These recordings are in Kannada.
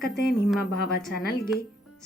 ಕತೆ ನಿಮ್ಮ ಭಾವ ಚಾನಲ್ಗೆ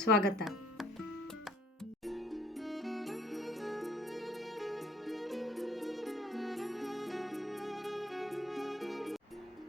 ಸ್ವಾಗತ.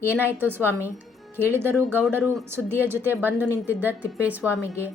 ಏನಾಯಿತು ಸ್ವಾಮಿ? ಹೇಳಿದರೂ ಗೌಡರು ಸುದ್ದಿಯ ಜೊತೆ ಬಂದು ನಿಂತಿದ್ದ ತಿಪ್ಪೇಸ್ವಾಮಿಗೆ,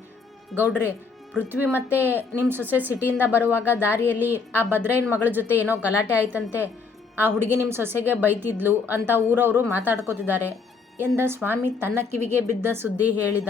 ಗೌಡ್ರೆ, ಪೃಥ್ವಿ ಮತ್ತೆ ನಿಮ್ಮ ಸೊಸೆ ಸಿಟಿಯಿಂದ ಬರುವಾಗ ದಾರಿಯಲ್ಲಿ ಆ ಭದ್ರಯ್ಯನ ಮಗಳ ಜೊತೆ ಏನೋ ಗಲಾಟೆ ಆಯ್ತಂತೆ. ಆ ಹುಡುಗಿ ನಿಮ್ಮ ಸೊಸೆಗೆ ಬೈತಿದ್ಲು ಅಂತ ಊರವರು ಮಾತಾಡ್ಕೋತಿದ್ದಾರೆ. ಎಂದ ಸ್ವಾಮಿ ತನ್ನ ಕಿವಿಗೆ ಬಿದ್ದ ಸುದ್ದಿ ಹೇಳಿದ.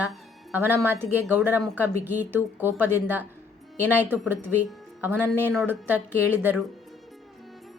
ಅವನ ಮಾತಿಗೆ ಗೌಡರ ಮುಖ ಬಿಗಿಯಿತು, ಕೋಪದಿಂದ. ಏನಾಯಿತು ಪೃಥ್ವಿ? ಅವನನ್ನೇ ನೋಡುತ್ತಾ ಕೇಳಿದರು.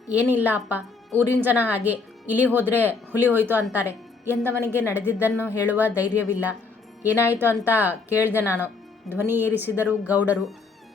ಏನಿಲ್ಲ ಅಪ್ಪ, ಊರಿನ ಜನ ಹಾಗೆ. ಇಲಿ ಹೋದ್ರೆ ಹುಲಿ ಹೋಯ್ತು ಅಂತಾರೆ. ಎಂದವನಿಗೆ ನಡೆದಿದ್ದನ್ನು ಹೇಳುವ ಧೈರ್ಯವಿಲ್ಲ. ಏನಾಯಿತು ಅಂತ ಕೇಳಿದೆ ನಾನು. ಧ್ವನಿ ಏರಿಸಿದರು ಗೌಡರು.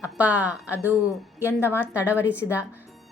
ಅಪ್ಪ, ಅದು ಎಂದವ ತಡವರಿಸಿದ.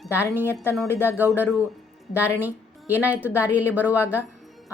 ದಾರಿಣಿಯತ್ತ ನೋಡಿದ ಗೌಡರು, ದಾರಿಣಿ, ಏನಾಯಿತು ದಾರಿಯಲ್ಲಿ ಬರುವಾಗ?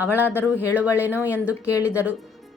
ಅವಳಾದರೂ ಹೇಳುವಳೇನೋ ಎಂದು ಕೇಳಿದರು.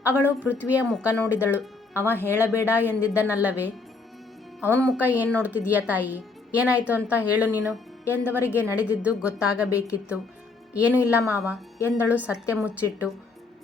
ಅವಳು ಪೃಥ್ವಿಯ ಮುಖ ನೋಡಿದಳು. ಅವ ಹೇಳಬೇಡ ಎಂದಿದ್ದನಲ್ಲವೇ? ಅವನ ಮುಖ ಏನು ನೋಡ್ತಿದೀಯ ತಾಯಿ? ಏನಾಯಿತು ಅಂತ ಹೇಳು ನೀನು. ಎಂದವರಿಗೆ ನಡೆದಿದ್ದು ಗೊತ್ತಾಗಬೇಕಿತ್ತು. ಏನೂ ಇಲ್ಲ ಮಾವ, ಎಂದಳು ಸತ್ಯ ಮುಚ್ಚಿಟ್ಟು.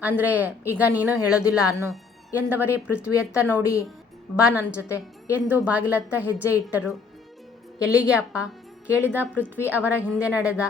ಅಂದರೆ, ಈಗ ನೀನು ಹೇಳೋದಿಲ್ಲ ಅನ್ನು? ಎಂದವರೇ ಪೃಥ್ವಿಯತ್ತ ನೋಡಿ, ಬಾ ನನ್ನ ಜೊತೆ ಎಂದು ಬಾಗಿಲತ್ತ ಹೆಜ್ಜೆ ಇಟ್ಟರು. ಎಲ್ಲಿಗೆ ಅಪ್ಪ? ಕೇಳಿದ ಪೃಥ್ವಿ ಅವರ ಹಿಂದೆ ನಡೆದ,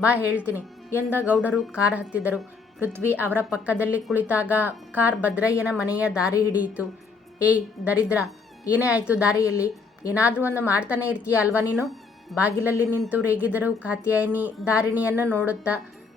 ಬಾ ಹೇಳ್ತೀನಿ, ಎಂದ ಗೌಡರು ಕಾರ್ ಹತ್ತಿದರು. ಪೃಥ್ವಿ ಅವರ ಪಕ್ಕದಲ್ಲಿ ಕುಳಿತಾಗ ಕಾರ್ ಭದ್ರಯ್ಯನ ಮನೆಯ ದಾರಿ ಹಿಡಿಯಿತು. ಏಯ್, ದರಿದ್ರ, ಏನೇ ಆಯಿತು ದಾರಿಯಲ್ಲಿ? ಏನಾದರೂ ಒಂದು ಮಾಡ್ತಾನೆ ಇರ್ತೀಯ ಅಲ್ವಾ ನೀನು? ಬಾಗಿಲಲ್ಲಿ ನಿಂತು ರೇಗಿದರು ಕಾತ್ಯಾಯಿನಿ ದಾರಿಣಿಯನ್ನು ನೋಡುತ್ತಾ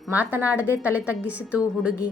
ಮಾತನಾಡದೆ ತಲೆ ತಗ್ಗಿಸಿತು ಹುಡುಗಿ.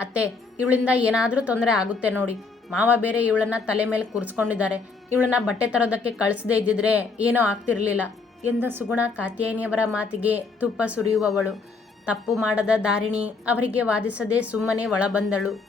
ಅತ್ತೆ, ಇವಳಿಂದ ಏನಾದರೂ ತೊಂದರೆ ಆಗುತ್ತೆ ನೋಡಿ. ಮಾವ ಬೇರೆ ಇವಳನ್ನ ತಲೆ ಮೇಲೆ ಕೂರಿಸ್ಕೊಂಡಿದ್ದಾರೆ. ಇವಳನ್ನ ಬಟ್ಟೆ ತರೋದಕ್ಕೆ ಕಳಿಸದೇ ಇದ್ದಿದ್ರೆ ಏನೋ ಆಗ್ತಿರಲಿಲ್ಲ ಎಂದ ಸುಗುಣ ಕಾತ್ಯಾಯಿನಿಯವರ ಮಾತಿಗೆ ತುಪ್ಪ ಸುರಿಯುವವಳು. ತಪ್ಪು ಮಾಡದ ದಾರಿಣಿ ಅವರಿಗೆ ವಾದಿಸದೆ ಸುಮ್ಮನೆ ಒಳಬಂದಳು.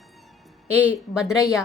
ಏಯ್ ಭದ್ರಯ್ಯ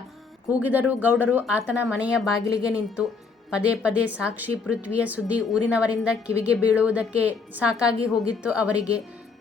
ಕೂಗಿದರು ಗೌಡರು ಆತನ ಮನೆಯ ಬಾಗಿಲಿಗೆ ನಿಂತು ಪದೇ ಪದೇ ಸಾಕ್ಷಿ ಪೃಥ್ವಿಯ ಸುದ್ದಿ ಊರಿನವರಿಂದ ಕಿವಿಗೆ ಬೀಳುವುದಕ್ಕೆ ಸಾಕಾಗಿ ಹೋಗಿತ್ತು ಅವರಿಗೆ.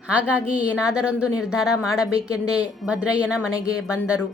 ಹಾಗಾಗಿ ಏನಾದರೊಂದು ನಿರ್ಧಾರ ಮಾಡಬೇಕೆಂದೇ ಭದ್ರಯ್ಯನ ಮನೆಗೆ ಬಂದರು.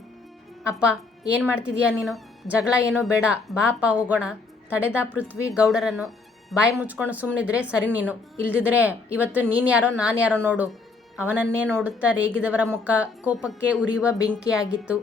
ಅಪ್ಪ, ಏನು ಮಾಡ್ತಿದೀಯ ನೀನು? ಜಗಳ ಏನೋ ಬೇಡ. ಬಾ ಹೋಗೋಣ ತಡೆದ ಪೃಥ್ವಿ ಗೌಡರನ್ನು. ಬಾಯಿ ಮುಚ್ಕೊಂಡು ಸುಮ್ಮನಿದ್ರೆ ಸರಿ ನೀನು. ಇಲ್ದಿದ್ರೆ ಇವತ್ತು ನೀನು ಯಾರೋ ನಾನು ಯಾರೋ ನೋಡು. ಅವನನ್ನೇ ನೋಡುತ್ತಾ ರೇಗಿದವರ ಮುಖ ಕೋಪಕ್ಕೆ ಉರಿಯುವ ಬೆಂಕಿಯಾಗಿತ್ತು.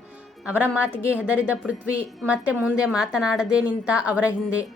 ಅವರ ಮಾತಿಗೆ ಹೆದರಿದ ಪೃಥ್ವಿ ಮತ್ತೆ ಮುಂದೆ ಮಾತನಾಡದೇ ನಿಂತ ಅವರ ಹಿಂದೆ,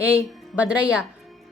ಏಯ್ ಭದ್ರಯ್ಯ,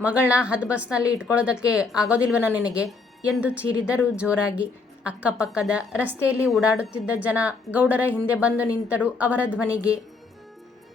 ಮಗಳನ್ನ ಹದ್ ಬಸ್ನಲ್ಲಿ ಇಟ್ಕೊಳ್ಳೋದಕ್ಕೆ ಆಗೋದಿಲ್ವನ ನಿನಗೆ? ಎಂದು ಚೀರಿದರು ಜೋರಾಗಿ. ಅಕ್ಕಪಕ್ಕದ ರಸ್ತೆಯಲ್ಲಿ ಓಡಾಡುತ್ತಿದ್ದ ಜನ ಗೌಡರ ಹಿಂದೆ ಬಂದು ನಿಂತರು ಅವರ ಧ್ವನಿಗೆ.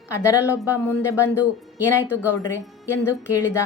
ಅದರಲ್ಲೊಬ್ಬ ಮುಂದೆ ಬಂದು, ಏನಾಯ್ತು ಗೌಡ್ರೆ? ಎಂದು ಕೇಳಿದ.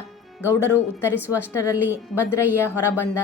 ಗೌಡರು ಉತ್ತರಿಸುವಷ್ಟರಲ್ಲಿ ಭದ್ರಯ್ಯ ಹೊರಬಂದ.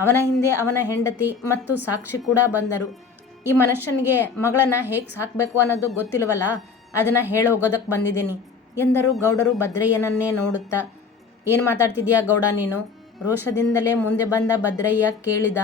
ಅವನ ಹಿಂದೆ ಅವನ ಹೆಂಡತಿ ಮತ್ತು ಸಾಕ್ಷಿ ಕೂಡ ಬಂದರು. ಈ ಮನುಷ್ಯನಿಗೆ ಮಗಳನ್ನ ಹೇಗೆ ಸಾಕಬೇಕು ಅನ್ನೋದು ಗೊತ್ತಿಲ್ವಲ್ಲ? ಅದನ್ನು ಹೇಳಿ ಹೋಗೋದಕ್ಕೆ ಬಂದಿದ್ದೀನಿ ಎಂದರು ಗೌಡರು ಭದ್ರಯ್ಯನನ್ನೇ ನೋಡುತ್ತಾ. ಏನು ಮಾತಾಡ್ತಿದ್ಯಾ ಗೌಡ ನೀನು? ರೋಷದಿಂದಲೇ ಮುಂದೆ ಬಂದ ಭದ್ರಯ್ಯ ಕೇಳಿದ.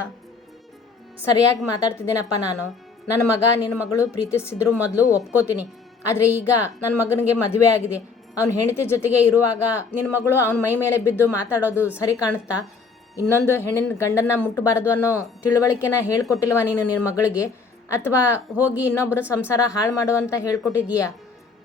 ಸರಿಯಾಗಿ ಮಾತಾಡ್ತಿದ್ದೀನಪ್ಪ ನಾನು. ನನ್ನ ಮಗ, ನಿನ್ನ ಮಗಳು ಪ್ರೀತಿಸಿದ್ರು ಮೊದಲು ಒಪ್ಕೋತೀನಿ. ಆದರೆ ಈಗ ನನ್ನ ಮಗನಿಗೆ ಮದುವೆ ಆಗಿದೆ. ಅವನ ಹೆಂಡತಿ ಜೊತೆಗೆ ಇರುವಾಗ ನಿನ್ನ ಮಗಳು ಅವನ ಮೈ ಮೇಲೆ ಬಿದ್ದು ಮಾತಾಡೋದು ಸರಿ ಕಾಣುತ್ತಾ? ಇನ್ನೊಂದು ಹೆಣ್ಣಿನ ಗಂಡನ್ನ ಮುಟ್ಟಬಾರದು ಅನ್ನೋ ತಿಳುವಳಿಕೆನ ಹೇಳ್ಕೊಟ್ಟಿಲ್ವ ನೀನು ನಿನ್ನ ಮಗಳಿಗೆ? ಅಥವಾ ಹೋಗಿ ಇನ್ನೊಬ್ಬರು ಸಂಸಾರ ಹಾಳು ಮಾಡುವಂತ ಹೇಳ್ಕೊಟ್ಟಿದೀಯಾ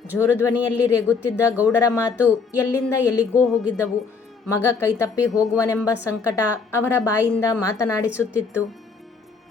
ಜೋರು ಧ್ವನಿಯಲ್ಲಿ ರೇಗುತ್ತಿದ್ದ ಗೌಡರ ಮಾತು ಎಲ್ಲಿಂದ ಎಲ್ಲಿಗೋ ಹೋಗಿದ್ದವು. ಮಗ ಕೈತಪ್ಪಿ ಹೋಗುವನೆಂಬ ಸಂಕಟ ಅವರ ಬಾಯಿಂದ ಮಾತನಾಡಿಸುತ್ತಿತ್ತು.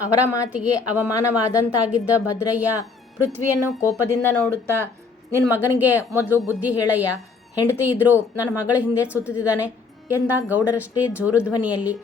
ಅವರ ಮಾತಿಗೆ ಅವಮಾನವಾದಂತಾಗಿದ್ದ ಭದ್ರಯ್ಯ ಪೃಥ್ವಿಯನ್ನು ಕೋಪದಿಂದ ನೋಡುತ್ತಾ, ನಿನ್ನ ಮಗನಿಗೆ ಮೊದಲು ಬುದ್ಧಿ ಹೇಳಯ್ಯ. ಹೆಂಡತಿ ಇದ್ರೂ ನನ್ನ ಮಗಳ ಹಿಂದೆ ಸುತ್ತುತ್ತಿದ್ದಾನೆ. ಎಂದ ಗೌಡರಷ್ಟೇ ಜೋರು ಧ್ವನಿಯಲ್ಲಿ.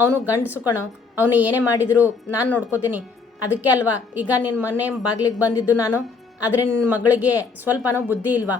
ಅವನು ಗಂಡಸು ಕಣೋ, ಅವನು ಏನೇ ಮಾಡಿದರೂ ನಾನು ನೋಡ್ಕೋತೀನಿ. ಅದಕ್ಕೆ ಅಲ್ವಾ, ಈಗ ನಿನ್ನ ಮನೆ ಬಾಗಿಲಿಗೆ ಬಂದಿದ್ದು ನಾನು? ಆದರೆ ನಿನ್ನ ಮಗಳಿಗೆ ಸ್ವಲ್ಪನೋ ಬುದ್ಧಿ ಇಲ್ವಾ?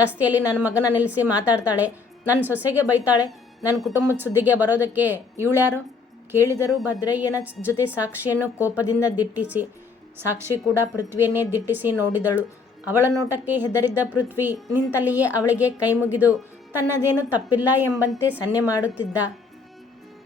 ರಸ್ತೆಯಲ್ಲಿ ನನ್ನ ಮಗನ ನಿಲ್ಲಿಸಿ ಮಾತಾಡ್ತಾಳೆ ನನ್ನ ಸೊಸೆಗೆ ಬೈತಾಳೆ ನನ್ನ ಕುಟುಂಬದ ಸುದ್ದಿಗೆ ಬರೋದಕ್ಕೆ ಇವಳ್ಯಾರು ಕೇಳಿದರು ಭದ್ರಯ್ಯನ ಜೊತೆ ಸಾಕ್ಷಿಯನ್ನು ಕೋಪದಿಂದ ದಿಟ್ಟಿಸಿ, ಸಾಕ್ಷಿ ಕೂಡ ಪೃಥ್ವಿಯನ್ನೇ ದಿಟ್ಟಿಸಿ ನೋಡಿದಳು. ಅವಳ ನೋಟಕ್ಕೆ ಹೆದರಿದ್ದ ಪೃಥ್ವಿ ನಿಂತಲ್ಲಿಯೇ ಅವಳಿಗೆ ಕೈ ಮುಗಿದು ತನ್ನದೇನು ತಪ್ಪಿಲ್ಲ ಎಂಬಂತೆ ಸನ್ನೆ ಮಾಡುತ್ತಿದ್ದ.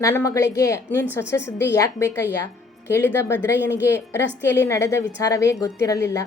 ನನ್ನ ಮಗಳಿಗೆ ನಿನ್ನ ಸೊಸೆ ಸುದ್ದಿ ಯಾಕೆ ಬೇಕಯ್ಯ? ಕೇಳಿದ ಭದ್ರಯ್ಯನಿಗೆ ರಸ್ತೆಯಲ್ಲಿ ನಡೆದ ವಿಚಾರವೇ ಗೊತ್ತಿರಲಿಲ್ಲ.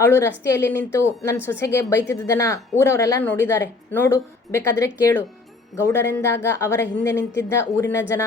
ಅವಳು ರಸ್ತೆಯಲ್ಲಿ ನಿಂತು ನನ್ನ ಸೊಸೆಗೆ ಬೈತಿದ್ದದನ್ನ ಊರವರೆಲ್ಲ ನೋಡಿದ್ದಾರೆ. ನೋಡು, ಬೇಕಾದರೆ ಕೇಳು. ಗೌಡರೆಂದಾಗ ಅವರ ಹಿಂದೆ ನಿಂತಿದ್ದ ಊರಿನ ಜನ,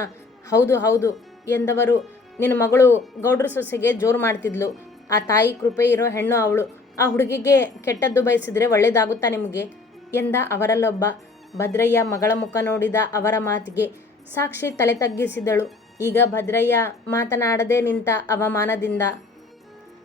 ಹೌದು ಹೌದು ಎಂದವರು ನಿನ್ನ ಮಗಳು ಗೌಡ್ರ ಸೊಸೆಗೆ ಜೋರು ಮಾಡ್ತಿದ್ಲು. ಆ ತಾಯಿ ಕೃಪೆ ಇರೋ ಹೆಣ್ಣು ಅವಳು. ಆ ಹುಡುಗಿಗೆ ಕೆಟ್ಟದ್ದು ಬಯಸಿದ್ರೆ ಒಳ್ಳೆಯದಾಗುತ್ತಾ ನಿಮಗೆ? ಎಂದ ಅವರಲ್ಲೊಬ್ಬ. ಭದ್ರಯ್ಯ ಮಗಳ ಮುಖ ನೋಡಿದ ಅವರ ಮಾತಿಗೆ ಸಾಕ್ಷಿ ತಲೆ ತಗ್ಗಿಸಿದಳು. ಈಗ ಭದ್ರಯ್ಯ ಮಾತನಾಡದೆ ನಿಂತ ಅವಮಾನದಿಂದ.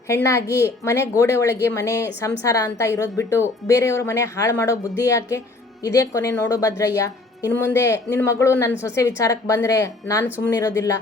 ಹೆಣ್ಣಾಗಿ ಮನೆ ಗೋಡೆ ಒಳಗೆ ಮನೆ ಸಂಸಾರ ಅಂತ ಇರೋದು ಬಿಟ್ಟು ಬೇರೆಯವ್ರ ಮನೆ ಹಾಳು ಮಾಡೋ ಬುದ್ಧಿ ಯಾಕೆ? ಇದೇ ಕೊನೆ ನೋಡು ಭದ್ರಯ್ಯ. ಇನ್ನು ಮುಂದೆ ನಿನ್ನ ಮಗಳು ನನ್ನ ಸೊಸೆ ವಿಚಾರಕ್ಕೆ ಬಂದರೆ ನಾನು ಸುಮ್ಮನಿರೋದಿಲ್ಲ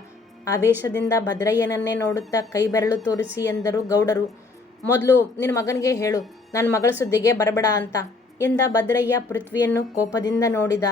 ಆವೇಶದಿಂದ ಭದ್ರಯ್ಯನನ್ನೇ ನೋಡುತ್ತಾ ಕೈ ಬೆರಳು ತೋರಿಸಿ ಎಂದರು ಗೌಡರು. ಮೊದಲು ನಿನ್ನ ಮಗನಿಗೆ ಹೇಳು ನನ್ನ ಮಗಳ ಸುದ್ದಿಗೆ ಬರಬೇಡ ಅಂತ. ಎಂದ ಭದ್ರಯ್ಯ ಪೃಥ್ವಿಯನ್ನು ಕೋಪದಿಂದ ನೋಡಿದ.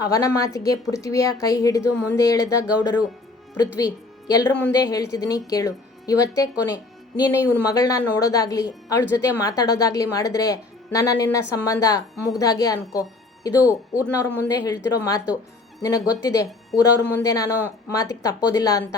ಅವನ ಮಾತಿಗೆ ಪೃಥ್ವಿಯ ಕೈ ಹಿಡಿದು ಮುಂದೆ ಎಳೆದ ಗೌಡರು, ಪೃಥ್ವಿ ಎಲ್ಲರ ಮುಂದೆ ಹೇಳ್ತಿದ್ದೀನಿ ಕೇಳು. ಇವತ್ತೇ ಕೊನೆ. ನೀನು ಇವನ ಮಗಳನ್ನ ನೋಡೋದಾಗ್ಲಿ, ಅವಳ ಜೊತೆ ಮಾತಾಡೋದಾಗ್ಲಿ ಮಾಡಿದ್ರೆ ನನ್ನ ನಿನ್ನ ಸಂಬಂಧ ಮುಗ್ದಾಗೆ ಅನ್ಕೋ. ಇದು ಊರಿನವ್ರ ಮುಂದೆ ಹೇಳ್ತಿರೋ ಮಾತು. ನಿನಗೆ ಗೊತ್ತಿದೆ, ಊರವ್ರ ಮುಂದೆ ನಾನು ಮಾತಿಗೆ ತಪ್ಪೋದಿಲ್ಲ ಅಂತ.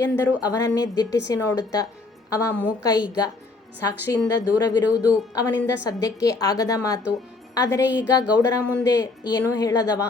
ಎಂದರು ಅವನನ್ನೇ ದಿಟ್ಟಿಸಿ ನೋಡುತ್ತಾ ಅವ ಮೂಕ ಈಗ. ಸಾಕ್ಷಿಯಿಂದ ದೂರವಿರುವುದು ಅವನಿಂದ ಸದ್ಯಕ್ಕೆ ಆಗದ ಮಾತು. ಆದರೆ ಈಗ ಗೌಡರ ಮುಂದೆ ಏನೂ ಹೇಳದವ.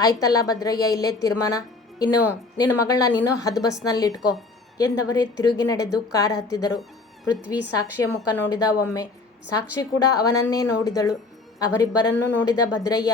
ಆಯ್ತಲ್ಲ ಭದ್ರಯ್ಯ, ಇಲ್ಲೇ ತೀರ್ಮಾನ. ಇನ್ನು ನಿನ್ನ ಮಗಳನ್ನ ನೀನು ಹದ್ ಬಸ್ನಲ್ಲಿಟ್ಕೋ ಎಂದವರೇ ತಿರುಗಿ ನಡೆದು ಕಾರ್ ಹತ್ತಿದರು. ಪೃಥ್ವಿ ಸಾಕ್ಷಿಯ ಮುಖ ನೋಡಿದ ಒಮ್ಮೆ. ಸಾಕ್ಷಿ ಕೂಡ ಅವನನ್ನೇ ನೋಡಿದಳು. ಅವರಿಬ್ಬರನ್ನು ನೋಡಿದ ಭದ್ರಯ್ಯ,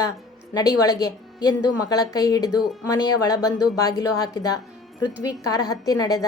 ನಡಿ ಒಳಗೆ ಎಂದು ಮಗಳ ಕೈ ಹಿಡಿದು ಮನೆಯ ಒಳಬಂದು ಬಾಗಿಲು ಹಾಕಿದ. ಪೃಥ್ವಿ ಕಾರ್ ಹತ್ತಿ ನಡೆದ.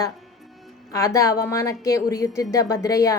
ಆದ ಅವಮಾನಕ್ಕೆ ಉರಿಯುತ್ತಿದ್ದ ಭದ್ರಯ್ಯ,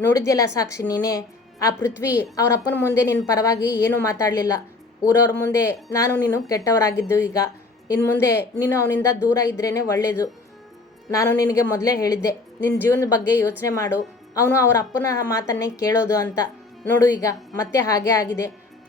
ನೋಡಿದ್ಯಲ್ಲ ಸಾಕ್ಷಿ ನೀನೇ? ಆ ಪೃಥ್ವಿ ಅವರಪ್ಪನ ಮುಂದೆ ನಿನ್ನ ಪರವಾಗಿ ಏನೂ ಮಾತಾಡಲಿಲ್ಲ. ಊರವ್ರ ಮುಂದೆ ನಾನು ನೀನು ಕೆಟ್ಟವರಾಗಿದ್ದು ಈಗ. ಇನ್ನು ಮುಂದೆ ನೀನು ಅವನಿಂದ ದೂರ ಇದ್ರೇ ಒಳ್ಳೆಯದು ನಾನು ನಿನಗೆ ಮೊದಲೇ ಹೇಳಿದ್ದೆ ನಿನ್ನ ಜೀವನದ ಬಗ್ಗೆ ಯೋಚನೆ ಮಾಡು. ಅವನು ಅವರ ಅಪ್ಪನ ಮಾತನ್ನೇ ಕೇಳೋದು ಅಂತ. ನೋಡು ಈಗ, ಮತ್ತೆ ಹಾಗೆ ಆಗಿದೆ.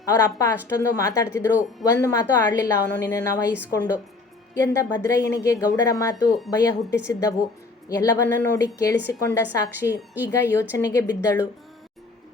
ಅವರ ಅಪ್ಪ ಅಷ್ಟೊಂದು ಮಾತಾಡ್ತಿದ್ರು, ಒಂದು ಮಾತು ಆಡಲಿಲ್ಲ ಅವನು ನಿನ್ನನ್ನು ವಹಿಸ್ಕೊಂಡು. ಎಂದ ಭದ್ರಯ್ಯನಿಗೆ ಗೌಡರ ಮಾತು ಭಯ ಹುಟ್ಟಿಸಿದ್ದವು. ಎಲ್ಲವನ್ನೂ ನೋಡಿ ಕೇಳಿಸಿಕೊಂಡ ಸಾಕ್ಷಿ ಈಗ ಯೋಚನೆಗೆ ಬಿದ್ದಳು.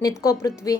ನಿತ್ಕೋ ಪೃಥ್ವಿ.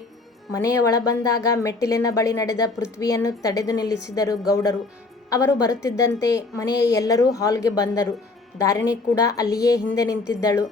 ಮನೆಯ ಒಳಬಂದಾಗ ಮೆಟ್ಟಿಲಿನ ಬಳಿ ನಡೆದ ಪೃಥ್ವಿಯನ್ನು ತಡೆದು ನಿಲ್ಲಿಸಿದರು ಗೌಡರು. ಅವರು ಬರುತ್ತಿದ್ದಂತೆ ಮನೆಯ ಎಲ್ಲರೂ ಹಾಲ್ಗೆ ಬಂದರು. ದಾರಿಣಿ ಕೂಡ ಅಲ್ಲಿಯೇ ಹಿಂದೆ ನಿಂತಿದ್ದಳು.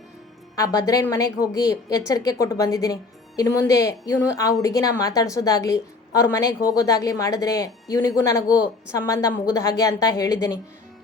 ಆ ಭದ್ರಯ್ಯನ ಮನೆಗೆ ಹೋಗಿ ಎಚ್ಚರಿಕೆ ಕೊಟ್ಟು ಬಂದಿದ್ದೀನಿ. ಇನ್ನು ಮುಂದೆ ಇವನು ಆ ಹುಡುಗಿನ ಮಾತಾಡಿಸೋದಾಗ್ಲಿ, ಅವ್ರ ಮನೆಗೆ ಹೋಗೋದಾಗ್ಲಿ ಮಾಡಿದ್ರೆ ಇವನಿಗೂ ನನಗೂ ಸಂಬಂಧ ಮುಗಿದ ಹಾಗೆ ಅಂತ ಹೇಳಿದ್ದೀನಿ.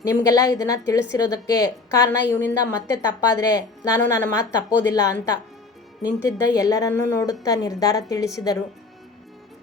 ನಿಮಗೆಲ್ಲ ಇದನ್ನು ತಿಳಿಸಿರೋದಕ್ಕೆ ಕಾರಣ ಇವನಿಂದ ಮತ್ತೆ ತಪ್ಪಾದರೆ ನಾನು ನನ್ನ ಮಾತು ತಪ್ಪೋದಿಲ್ಲ ಅಂತ. ನಿಂತಿದ್ದ ಎಲ್ಲರನ್ನೂ ನೋಡುತ್ತಾ ನಿರ್ಧಾರ ತಿಳಿಸಿದರು.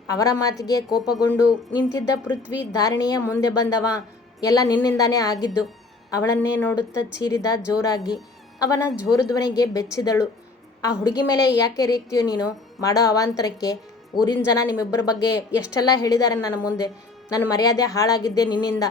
ಅವರ ಮಾತಿಗೆ ಕೋಪಗೊಂಡು ನಿಂತಿದ್ದ ಪೃಥ್ವಿ ಧಾರಣಿಯ ಮುಂದೆ ಬಂದವ. ಎಲ್ಲ ನಿನ್ನಿಂದಾನೇ ಆಗಿದ್ದು. ಅವಳನ್ನೇ ನೋಡುತ್ತಾ ಚೀರಿದ ಜೋರಾಗಿ ಅವನ ಜೋರು ಧ್ವನಿಗೆ ಬೆಚ್ಚಿದಳು. ಆ ಹುಡುಗಿ ಮೇಲೆ ಯಾಕೆ ರೀತಿಯೋ ನೀನು? ಮಾಡೋ ಅವಾಂತರಕ್ಕೆ. ಊರಿನ ಜನ ನಿಮ್ಮಿಬ್ಬರ ಬಗ್ಗೆ ಎಷ್ಟೆಲ್ಲ ಹೇಳಿದ್ದಾರೆ ನನ್ನ ಮುಂದೆ. ನನ್ನ ಮರ್ಯಾದೆ ಹಾಳಾಗಿದ್ದೆ ನಿನ್ನಿಂದ.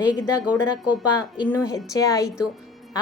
ರೇಗಿದ್ದ ಗೌಡರ ಕೋಪ ಇನ್ನೂ ಹೆಚ್ಚೇ ಆಯಿತು.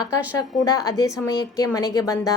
ಆಕಾಶ ಕೂಡ ಅದೇ ಸಮಯಕ್ಕೆ ಮನೆಗೆ ಬಂದ.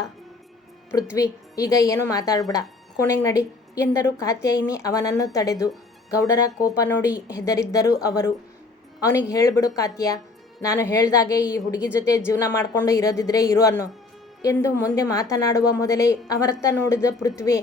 ಪೃಥ್ವಿ, ಈಗ ಏನು ಮಾತಾಡ್ಬೇಡ. ಕೋಣೆಗೆ ನಡಿ ಎಂದರು ಕಾತ್ಯಾಯಿನಿ ಅವನನ್ನು ತಡೆದು. ಗೌಡರ ಕೋಪ ನೋಡಿ ಹೆದರಿದ್ದರು ಅವರು. ಅವನಿಗೆ ಹೇಳಿಬಿಡು ಕಾತ್ಯ, ನಾನು ಹೇಳ್ದಾಗೆ ಈ ಹುಡುಗಿ ಜೊತೆ ಜೀವನ ಮಾಡಿಕೊಂಡು ಇರೋದಿದ್ರೆ ಇರು ಅನ್ನೋ ಎಂದು ಮುಂದೆ ಮಾತನಾಡುವ ಮೊದಲೇ ಅವರತ್ತ ನೋಡಿದ ಪೃಥ್ವಿ,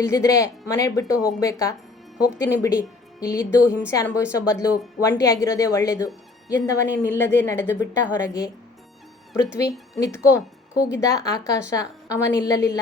ಇಲ್ದಿದ್ರೆ ಮನೆ ಬಿಟ್ಟು ಹೋಗಬೇಕಾ? ಹೋಗ್ತೀನಿ ಬಿಡಿ. ಇಲ್ಲಿದ್ದು ಹಿಂಸೆ ಅನುಭವಿಸೋ ಬದಲು ಒಂಟಿಯಾಗಿರೋದೇ ಒಳ್ಳೆಯದು ಎಂದವನೇ ನಿಲ್ಲದೆ ನಡೆದು ಬಿಟ್ಟ ಹೊರಗೆ. ಪೃಥ್ವಿ, ನಿತ್ಕೋ. ಕೂಗಿದ ಆಕಾಶ. ಅವ ನಿಲ್ಲಲಿಲ್ಲ.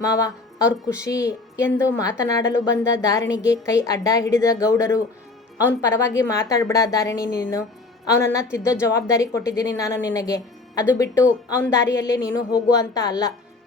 ಮಾವ, ಅವ್ರ ಖುಷಿ ಎಂದು ಮಾತನಾಡಲು ಬಂದ ಧಾರಣಿಗೆ ಕೈ ಅಡ್ಡ ಹಿಡಿದ ಗೌಡರು, ಅವನ ಪರವಾಗಿ ಮಾತಾಡ್ಬಿಡ ಧಾರಣಿ ನೀನು. ಅವನನ್ನು ತಿದ್ದೋ ಜವಾಬ್ದಾರಿ ಕೊಟ್ಟಿದ್ದೀನಿ ನಾನು ನಿನಗೆ. ಅದು ಬಿಟ್ಟು ಅವನ ದಾರಿಯಲ್ಲೇ ನೀನು ಹೋಗು ಅಂತ ಅಲ್ಲ.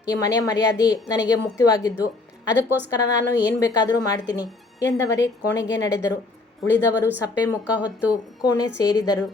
ಈ ಮನೆ ಮರ್ಯಾದೆ ನನಗೆ ಮುಖ್ಯವಾಗಿದ್ದು. ಅದಕ್ಕೋಸ್ಕರ ನಾನು ಏನು ಬೇಕಾದರೂ ಮಾಡ್ತೀನಿ ಎಂದವರೇ ಕೋಣೆಗೆ ನಡೆದರು. ಉಳಿದವರು ಸಪ್ಪೆ ಮುಖ ಹೊತ್ತು ಕೋಣೆ ಸೇರಿದರು.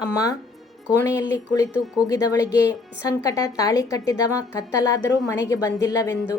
ಅಮ್ಮ, ಕೋಣೆಯಲ್ಲಿ ಕುಳಿತು ಕೂಗಿದವಳಿಗೆ ಸಂಕಟ ತಾಳಿ ಕಟ್ಟಿದವ ಕತ್ತಲಾದರೂ ಮನೆಗೆ ಬಂದಿಲ್ಲವೆಂದು.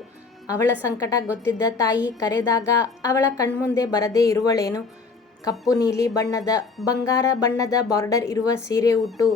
ಅವಳ ಸಂಕಟ ಗೊತ್ತಿದ್ದ ತಾಯಿ ಕರೆದಾಗ ಅವಳ ಕಣ್ಮುಂದೆ ಬರದೇ ಇರುವಳೇನು? ಕಪ್ಪು ನೀಲಿ ಬಣ್ಣದ, ಬಂಗಾರ ಬಣ್ಣದ ಬಾರ್ಡರ್ ಇರುವ ಸೀರೆ ಉಟ್ಟು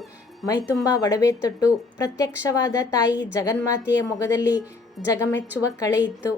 ಮೈತುಂಬ ಒಡವೆ ತೊಟ್ಟು ಪ್ರತ್ಯಕ್ಷವಾದ ತಾಯಿ ಜಗನ್ಮಾತೆಯ ಮೊಗದಲ್ಲಿ ಜಗಮೆಚ್ಚುವ ಕಳೆ ಇತ್ತು.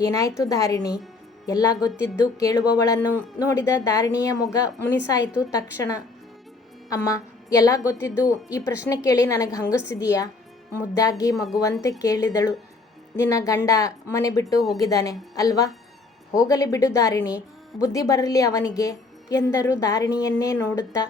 ಏನಾಯಿತು ಧಾರಿಣಿ? ಎಲ್ಲ ಗೊತ್ತಿದ್ದು ಕೇಳುವವಳನ್ನು ನೋಡಿದ ದಾರಿಣಿಯ ಮೊಗ ಮುನಿಸಾಯಿತು ತಕ್ಷಣ. ಅಮ್ಮ, ಎಲ್ಲ ಗೊತ್ತಿದ್ದು ಈ ಪ್ರಶ್ನೆ ಕೇಳಿ ನನಗೆ ಹಂಗಿಸ್ತಿದೀಯಾ? ಮುದ್ದಾಗಿ ಮಗುವಂತೆ ಕೇಳಿದಳು. ನಿನ್ನ ಗಂಡ ಮನೆ ಬಿಟ್ಟು ಹೋಗಿದ್ದಾನೆ, ಅಲ್ವಾ? ಹೋಗಲಿ ಬಿಡು ದಾರಿಣಿ ಬುದ್ಧಿ ಬರಲಿ ಅವನಿಗೆ ಎಂದರು ದಾರಿಣಿಯನ್ನೇ ನೋಡುತ್ತಾ.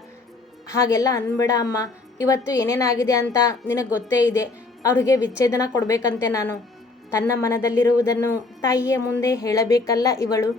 ಹಾಗೆಲ್ಲ ಅನ್ಬೇಡ ಅಮ್ಮ, ಇವತ್ತು ಏನೇನಾಗಿದೆ ಅಂತ ನಿನಗೆ ಗೊತ್ತೇ ಇದೆ, ಅವರಿಗೆ ವಿಚ್ಛೇದನ ಕೊಡಬೇಕಂತೆ ನಾನು. ತನ್ನ ಮನದಲ್ಲಿರುವುದನ್ನು ತಾಯಿಯ ಮುಂದೆ ಹೇಳಬೇಕಲ್ಲ ಇವಳು?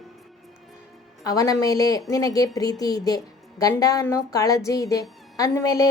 ಅವನ ಮೇಲೆ ನಿನಗೆ ಪ್ರೀತಿ ಇದೆ, ಗಂಡ ಅನ್ನೋ ಕಾಳಜಿ ಇದೆ. ಅಂದಮೇಲೆ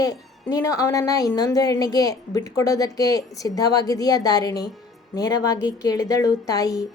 ನೀನು ಅವನನ್ನು ಇನ್ನೊಂದು ಹೆಣ್ಣಿಗೆ ಬಿಟ್ಕೊಡೋದಕ್ಕೆ ಸಿದ್ಧವಾಗಿದೆಯಾ ದಾರಿಣಿ? ನೇರವಾಗಿ ಕೇಳಿದಳು ತಾಯಿ.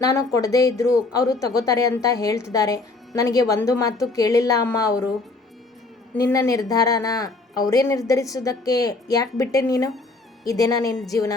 ನಾನು ಕೊಡದೇ ಇದ್ದರೂ ಅವರು ತಗೋತಾರೆ ಅಂತ ಹೇಳ್ತಿದ್ದಾರೆ. ನನಗೆ ಒಂದು ಮಾತು ಕೇಳಿಲ್ಲ ಅಮ್ಮ ಅವರು. ನಿನ್ನ ನಿರ್ಧಾರನ ಅವರೇ ನಿರ್ಧರಿಸೋದಕ್ಕೆ ಯಾಕೆ ಬಿಟ್ಟೆ ನೀನು? ಇದೇನಾ ನಿನ್ನ ಜೀವನ?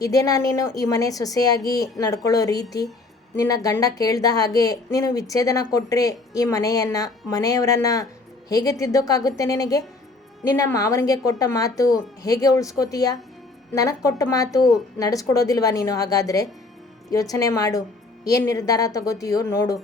ಇದೇನಾ ನೀನು ಈ ಮನೆ ಸೊಸೆಯಾಗಿ ನಡ್ಕೊಳ್ಳೋ ರೀತಿ. ನಿನ್ನ ಗಂಡ ಕೇಳ್ದ ಹಾಗೆ ನೀನು ವಿಚ್ಛೇದನ ಕೊಟ್ಟರೆ ಈ ಮನೆಯನ್ನು, ಮನೆಯವರನ್ನು ಹೇಗೆ ತಿದ್ದೋಕ್ಕಾಗುತ್ತೆ ನಿನಗೆ? ನಿನ್ನ ಮಾವನಿಗೆ ಕೊಟ್ಟ ಮಾತು ಹೇಗೆ ಉಳಿಸ್ಕೋತೀಯ? ನನಗೆ ಕೊಟ್ಟ ಮಾತು ನಡೆಸ್ಕೊಡೋದಿಲ್ವಾ ನೀನು ಹಾಗಾದರೆ? ಯೋಚನೆ ಮಾಡು, ಏನು ನಿರ್ಧಾರ ತಗೋತೀಯೋ ನೋಡು.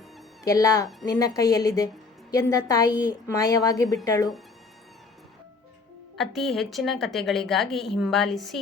ಎಲ್ಲ ನಿನ್ನ ಕೈಯಲ್ಲಿದೆ ಎಂದ ತಾಯಿ ಮಾಯವಾಗಿ ಬಿಟ್ಟಳು. ಅತಿ ಹೆಚ್ಚಿನ ಕಥೆಗಳಿಗಾಗಿ ಹಿಂಬಾಲಿಸಿ